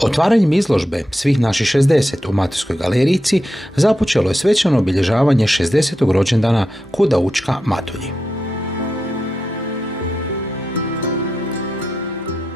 Otvaranjem izložbe svih naših 60 u Matijskoj galerici započelo je svečano obilježavanje 60. rođendana Kuda Učka Matulji.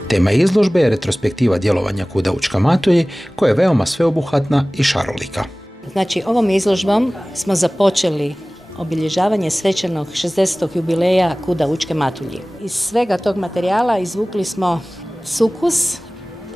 Tema izložbe je retrospektiva djelovanja Kuda Učka Matulji koja je veoma sveobuhvatna i šarolika. Znači, ovom izložbom smo započeli obilježavanje svečanog 60. jubileja Kuda Učke Matulji. Iz svega tog materijala izvukli smo sukus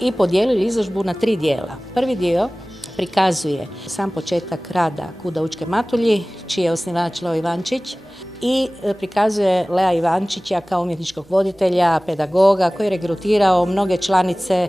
i podijelili izložbu na tri dijela. Prvi dio prikazuje sam početak rada Kuda Učke Matulji, čiji je osnivač Leo Ivančić, i e, prikazuje Lea Ivančića kao umjetničkog voditelja, pedagoga koji je regrutirao mnoge članice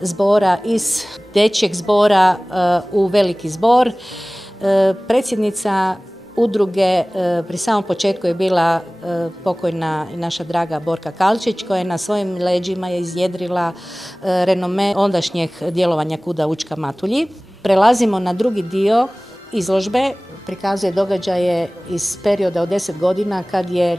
zbora iz dečjeg zbora e, u veliki zbor. E, predsjednica udruge e, pri samom početku je bila e, pokojna naša draga Borka Kalčić koja je na svojim leđima izjedrila e, renome ondašnjeg djelovanja Kuda Učka Matulji. Prelazimo na drugi dio izložbe, prikazuje događaje iz perioda od 10 godina kad je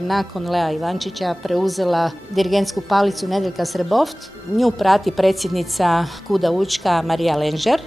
nakon Lea Ivančića preuzela dirigentsku palicu Nedeljka Sreboft. Nju prati predsjednica Kuda Učka Marija Lenžer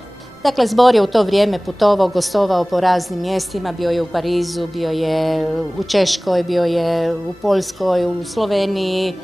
Dakle, zbor je u to vrijeme putovao, gostovao po raznim mjestima, bio je u Parizu, bio je u Češkoj, bio je u Poljskoj, u Sloveniji.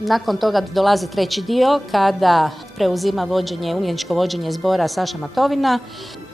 Nakon toga dolazi treći dio kada preuzima vođenje, umjetničko vođenje zbora Saša Matovina.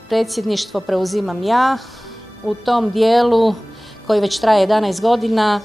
Predsjedništvo preuzimam ja. U tom dijelu koji već traje 11 godina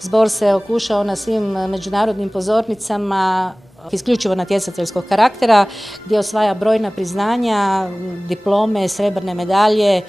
zbor se okušao na svim međunarodnim pozornicama isključivo natjecateljskog karaktera gdje osvaja brojna priznanja, diplome, srebrne medalje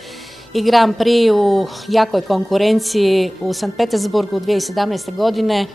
i Grand Prix u jakoj konkurenciji u St. Petersburgu 2017. godine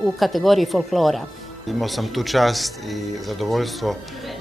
u kategoriji folklora. Imao sam tu čast i zadovoljstvo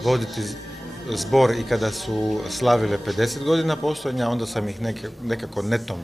voditi zbor i kada su slavile 50 godina postojanja, onda sam ih nekako netom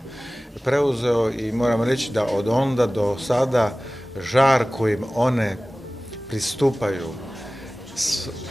preuzeo i moram reći da od onda do sada žar kojim one pristupaju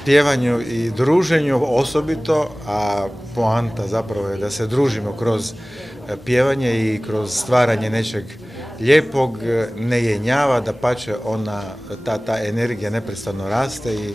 pjevanju i druženju osobito, a poanta zapravo je da se družimo kroz e, pjevanje i kroz stvaranje nečeg lijepog, ne jenjava, da pače ona, ta, ta energija neprestano raste i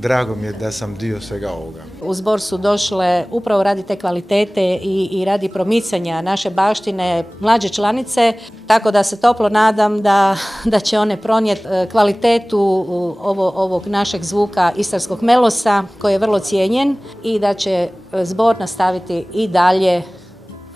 drago mi je da sam dio svega ovoga. U zbor su došle upravo radi te kvalitete i, i radi promicanja naše baštine mlađe članice, tako da se toplo nadam da, da će one pronijeti e, kvalitetu ovo, ovog našeg zvuka istarskog melosa koji je vrlo cijenjen i da će e, zbor nastaviti i dalje e,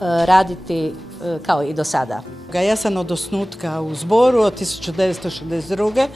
raditi kao i do sada. Ja sam od osnutka u zboru od 1962.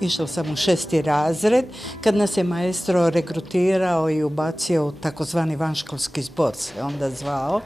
Išla sam u šesti razred kad nas je maestro regrutirao i ubacio u takozvani vanškolski zbor se onda zvao.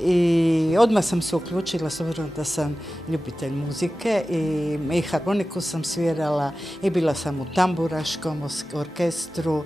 I odmah sam se uključila s obzirom da sam ljubitelj muzike i, i harmoniku sam svirala i bila sam u tamburaškom orkestru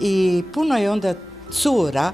i puno je onda cura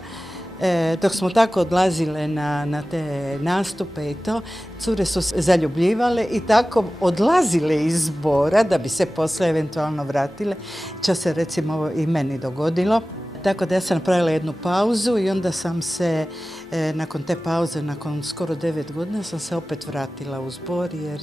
E, dok smo tako odlazile na, na te nastupe i to, cure su se zaljubljivale i tako odlazile iz zbora da bi se posle eventualno vratile. Čas se recimo i meni dogodilo. Tako da ja sam napravila jednu pauzu i onda sam se, e, nakon te pauze, nakon skoro devet godina, sam se opet vratila u zbor jer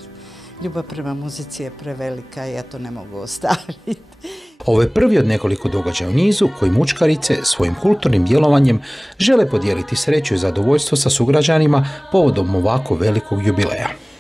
ljubav prema muzici je prevelika i ja to ne mogu ostaviti. Ovo je prvi od nekoliko događaja u nizu koji mučkarice svojim kulturnim djelovanjem žele podijeliti sreću i zadovoljstvo sa sugrađanima povodom ovako velikog jubileja.